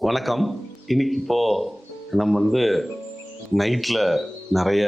வணக்கம். இன்னைக்கு இப்போ நம்ம வந்து நைட்டில் நிறைய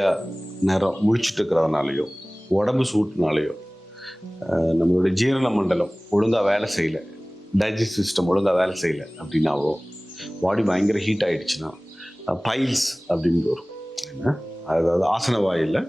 நேரம் முழிச்சிட்டு இருக்கிறதுனாலையோ உடம்பு சூட்டுனாலையோ நம்மளுடைய ஜீரண மண்டலம் ஒழுங்காக வேலை செய்யலை டைஜஸ்ட் சிஸ்டம் ஒழுங்காக வேலை செய்யலை அப்படின்னாவோ பாடி பயங்கர ஹீட் ஆகிடுச்சுன்னா பைல்ஸ் அப்படின்னு வரும். என்ன? அதாவது ஆசன வாயில்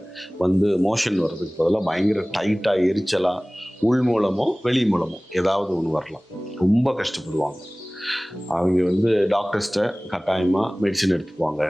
வந்து மோஷன் வர்றதுக்கு பதிலாக பயங்கர டைட்டாக எரிச்சலாக உள் மூலமோ வெளி மூலமோ ஏதாவது ஒன்று வரலாம். ரொம்ப கஷ்டப்படுவாங்க. அவங்க வந்து டாக்டர்ஸ்ட்ட கட்டாயமாக மெடிசன் எடுத்துக்குவாங்க.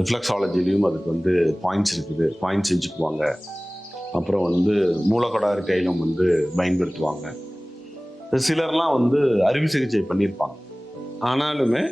ரிஃப்ளெக்ஸாலஜிலையும் அதுக்கு வந்து பாயிண்ட்ஸ் இருக்குது. பாயிண்ட்ஸ் செஞ்சுக்குவாங்க. அப்புறம் வந்து மூலக்கொடாரி தைலம் வந்து பயன்படுத்துவாங்க. சிலர்லாம் வந்து அறுவை சிகிச்சை பண்ணியிருப்பாங்க. ஆனாலுமே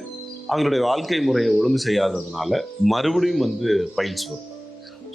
அவங்களுடைய வாழ்க்கை முறையை ஒழுங்கு செய்யாததுனால மறுபடியும் வந்து பைல்ஸ் வரும்.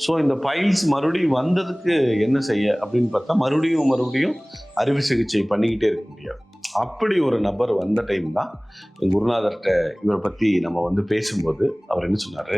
ஸோ இந்த பைல்ஸ் மறுபடியும் வந்ததுக்கு என்ன செய்ய அப்படின்னு பார்த்தா மறுபடியும் மறுபடியும் அறுவை சிகிச்சை பண்ணிக்கிட்டே இருக்க முடியாது. அப்படி ஒரு நபர் வந்த டைம் தான் குருநாதர்கிட்ட இவரை பற்றி நம்ம வந்து பேசும்போது அவர் என்ன சொன்னார்?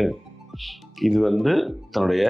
இது வந்து தன்னுடைய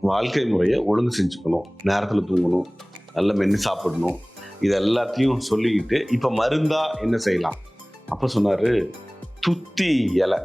வாழ்க்கை முறையை ஒழுங்கு செஞ்சுக்கணும். நேரத்தில் தூங்கணும். நல்ல மென்று சாப்பிடணும். இது எல்லாத்தையும் சொல்லிக்கிட்டு இப்போ மருந்தா என்ன செய்யலாம்? அப்போ சொன்னார் துத்தி இலை.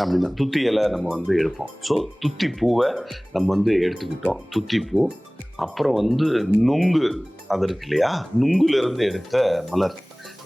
அப்படின்னா துத்தி இலை நம்ம வந்து எடுப்போம். ஸோ துத்தி பூவை நம்ம வந்து எடுத்துக்கிட்டோம். துத்தி பூ அப்புறம் வந்து நுங்கு அது இருக்கு இல்லையா? நுங்குலேருந்து எடுத்த மலர்.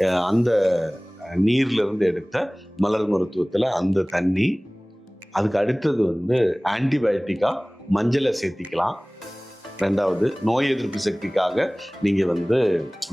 அந்த நீர்லேருந்து எடுத்த மலர் மருத்துவத்தில் அந்த தண்ணி அதுக்கு அடுத்தது வந்து ஆன்டிபயோட்டிக்காக மஞ்சளை சேர்த்திக்கலாம். ரெண்டாவது நோய் எதிர்ப்பு சக்திக்காக நீங்கள் வந்து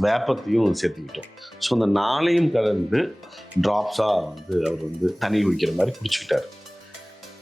வேப்பத்தையும் சேர்த்துக்கிட்டோம். ஸோ அந்த நாளையும் கலந்து ட்ராப்ஸாக வந்து அவர் வந்து தண்ணி குடிக்கிற மாதிரி குடிச்சுக்கிட்டார்.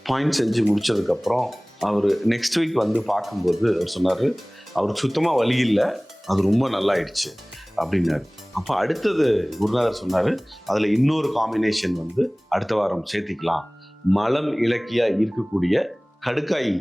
பாயிண்ட் செஞ்சு முடித்ததுக்கப்புறம் அவர் நெக்ஸ்ட் வீக் வந்து பார்க்கும்போது அவர் சொன்னார் அவருக்கு சுத்தமாக வழி இல்லை அது ரொம்ப நல்லா ஆயிடுச்சு அப்படின்னாரு. அப்போ அடுத்தது குருநாதர் சொன்னார் அதில் இன்னொரு காம்பினேஷன் வந்து அடுத்த வாரம் சேர்த்திக்கலாம். மலம் இலக்கியாக இருக்கக்கூடிய கடுக்காய்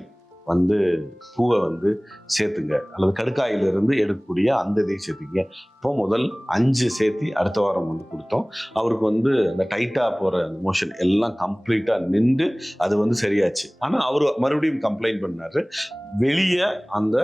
வந்து பூவை வந்து சேர்த்துங்க. அல்லது கடுக்காயிலிருந்து எடுக்கக்கூடிய அந்த இதையும் சேர்த்துங்க. இப்போ முதல் அஞ்சு சேர்த்து அடுத்த வாரம் வந்து கொடுத்தோம். அவருக்கு வந்து அந்த டைட்டாக போகிற அந்த மோஷன் எல்லாம் கம்ப்ளீட்டாக நின்று அது வந்து சரியாச்சு. ஆனால் அவர் மறுபடியும் கம்ப்ளைண்ட் பண்ணாரு. வெளியே அந்த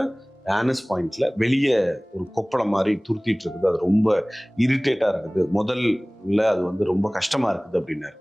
ஆனஸ் பாயிண்ட்ல வெளியே ஒரு கொப்பளம் மாதிரி துருத்திட்டு இருக்குது. அது ரொம்ப இரிட்டேட்டாக இருக்குது. முதல்ல அது வந்து ரொம்ப கஷ்டமாக இருக்குது அப்படின்னாரு.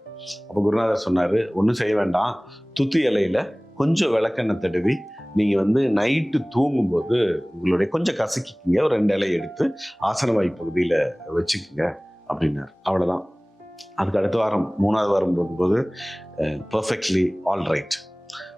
அப்போ குருநாதர் சொன்னார் ஒன்றும் செய்ய வேண்டாம். துத்தி இலையில கொஞ்சம் விளக்கெண்ணெய் தடவி நீங்கள் வந்து நைட்டு தூங்கும்போது உங்களுடைய கொஞ்சம் கசக்கிக்கிங்க. ஒரு ரெண்டு இலையை எடுத்து ஆசனவாய் பகுதியில் வச்சுக்கோங்க அப்படின்னாரு. அவ்வளோதான் அதுக்கு அடுத்த வாரம் மூணாவது வாரம் போகும்போது பர்ஃபெக்ட்லி ஆல் ரைட்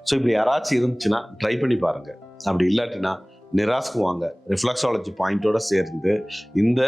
ஸோ இப்படி யாராச்சும் இருந்துச்சுன்னா ட்ரை பண்ணி பாருங்கள் அப்படி இல்லாட்டினா நிராஸ்க்கு வாங்க. ரிஃப்ளக்ஸாலஜி பாயிண்டோட சேர்ந்து இந்த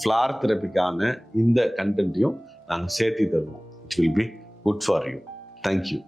ஃப்ளார் தெரப்பிக்கான இந்த கண்டென்ட்டையும் நாங்கள் சேர்த்து தருவோம். It will be good for you thank you